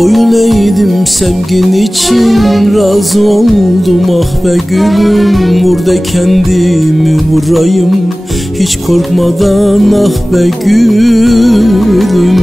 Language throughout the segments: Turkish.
Boyun eğdim sevgin için Razı oldum. Ah be gülüm Vur da kendimi vurayım. Hiç korkmadan ah be gülüm.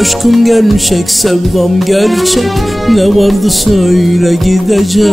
Aşkım gerçek, sevdam gerçek. Ne vardı söyle gidecek.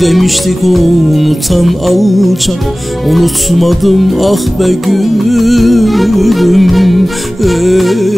Demiştik unutan alçak. Unutmadım ah be gülüm. Ey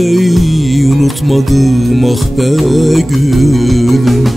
unutmadım ah be gülüm.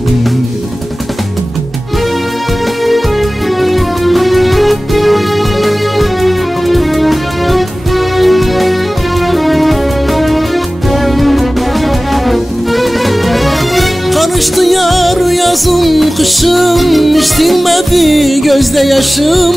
Karıştı yar yazım kışım Hiç dinmedi gözde yaşım.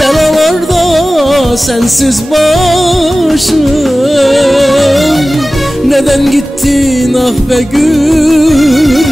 Belalarda sensiz başım. Neden gittin ah be gülüm.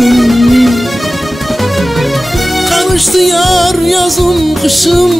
Karıştı yar yazım kışım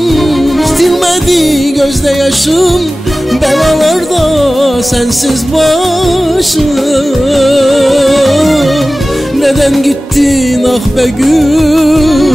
Hiç dinmedi gözde yaşım. Belalarda sensiz başım. Neden gittin ah be gülüm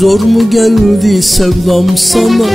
Zor mu geldi sevdam sana?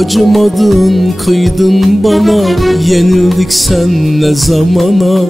Acımadın kıydın bana. Yenildik sen ne zamana?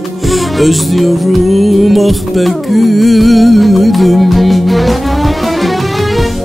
Özlüyorum ah be gülüm.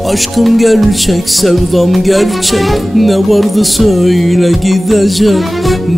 Aşkım gerçek, sevdam gerçek. Ne vardı söyle gidecek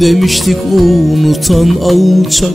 Demiştik unutan alçak.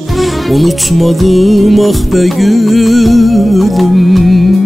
Unutmadım ah be gülüm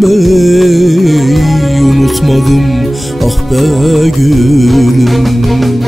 Ey unutmadım ah be gülüm.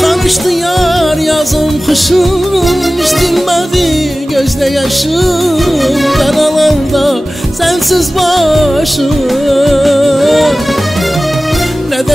Karıştı yar yazım kışım Hiç dinmedi gözde yaşım Karalarda sensiz başım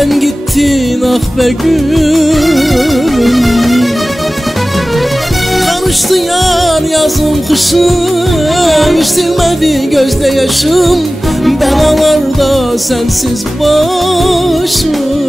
Neden gittin ah be gülüm. Karıştı yar yazım kışım Hiç dinmedi gözde yaşım. Belalarda sensiz başım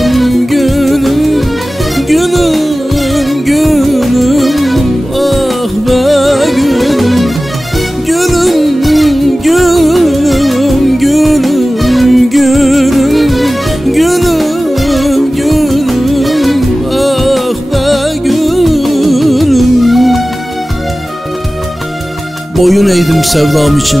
Boyun eğdim sevdam için.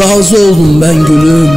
Razı oldum ben gülüm.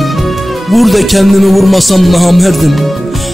Burada kendimi vurmasam namerdim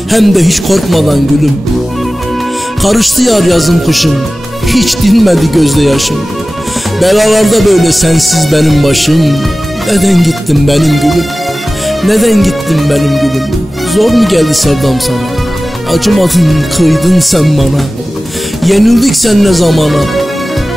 Hem de hiç korkmadan gülüm. Karıştı yar yazım kışım Hiç dinmedi gözde yaşım. Belalarda böyle sensiz benim başım. Neden gittin benim gülüm? Neden gittin benim gülüm? Zor mu geldi sevdam sana? Acımadın kıydın sen bana. Yenildik sen ne zamana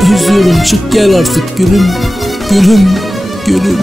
Özlüyorum çık gel artık gülüm. Gülüm gülüm